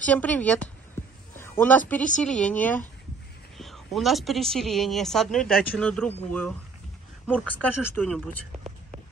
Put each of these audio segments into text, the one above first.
Всем привет. У нас переселение. У нас переселение с одной дачи на другую. Мурка, скажи что-нибудь.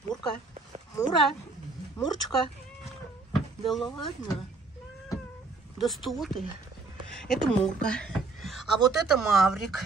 Мурка. Мура. Мурчка. Да ладно. Да что ты? Это Мурка. А вот это Маврик.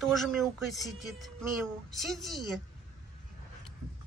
Тоже мяукает сидит. Миу. Сиди.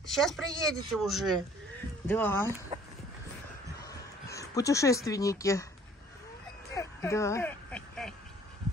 Сейчас приедете уже. Да. Путешественники. Да.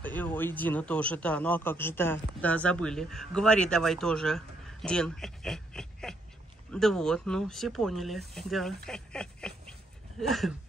Ой, Дина тоже, да. Ну а как же, да, да, забыли. Говори давай тоже, Дин. Да вот, ну, все поняли, да.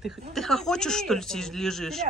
Ты, ты хохочешь, что ли, лежишь?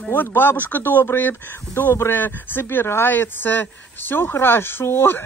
Вот бабушка добрая, добрая, собирается. Все хорошо.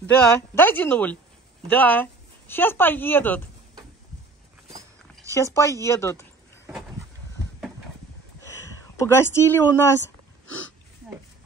Да, да, Динуль? Да. Сейчас поедут. Сейчас поедут. Погостили у нас.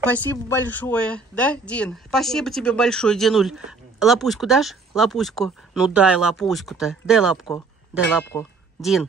Спасибо большое. Да, Дин? Спасибо тебе большое, Динуль. Лапуську дашь? Лапуську. Ну дай лапуську-то. Дай лапку. Дай лапку. Дин.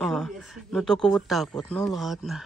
А, ну только вот так вот. Ну ладно.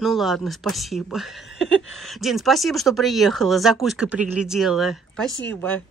Ну ладно, спасибо. Дин, спасибо, что приехала. За Кузькой приглядела. Спасибо.